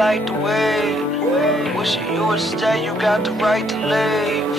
like the wave. Wishing you would stay, you got the right to leave.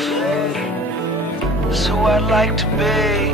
That's who I'd like to be.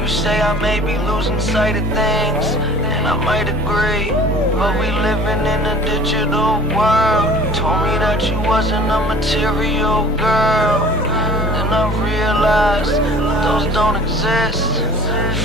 You say I may be losing sight of things, and I might agree. But we living in a digital world. Told me that you wasn't a material girl. Then I realized those don't exist.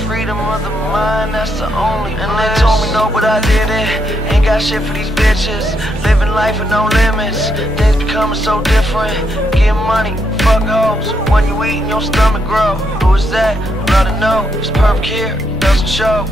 Freedom of the mind, that's the only. And they told me no, but I did it. Ain't got shit for these bitches. Living life with no limits. Things becoming so different. Getting money, fuck hoes. When you eat, your stomach grow. Who is that? Gotta know. It's perfect here. Doesn't show.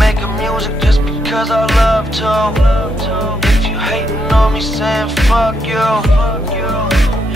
Making music just because I love to. If you hating on me, saying fuck you.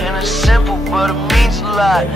And it's simple, but it means a lot.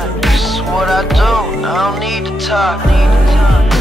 This is what I do. I don't need to talk. Yeah, I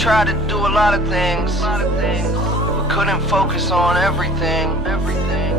tried to do a lot of things, but couldn't focus on everything. Everything.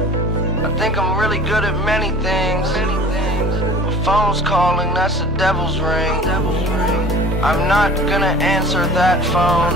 I think I'm really good at many things. My phone's calling, that's the devil's ring. I'm not gonna answer that phone.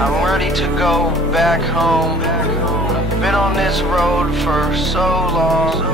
I'm ready to go back home. I've been on this road for so long,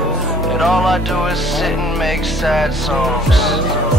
and all I do is sit and make sad songs.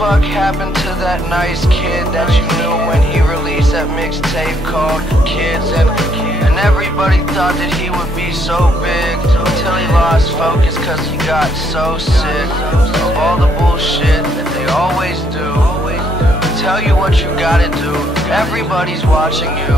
What fuck happened to that nice kid that you knew when he released that mixtape called Kids and and everybody thought that he would be so big until he lost focus cause he got so sick of all the bullshit that they always do. Tell you what you gotta do. Everybody's watching you.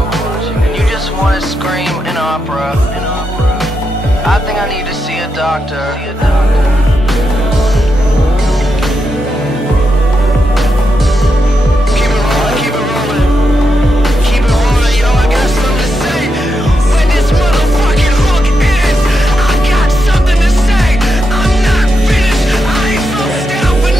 And you just wanna scream in opera. I think I need to see a doctor.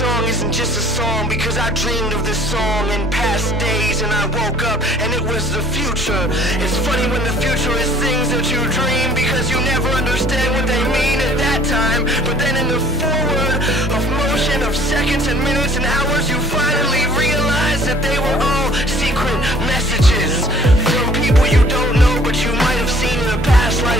Song isn't just a song because I dreamed of this song in past days and I woke up and it was the future. It's funny when the future is things that you dream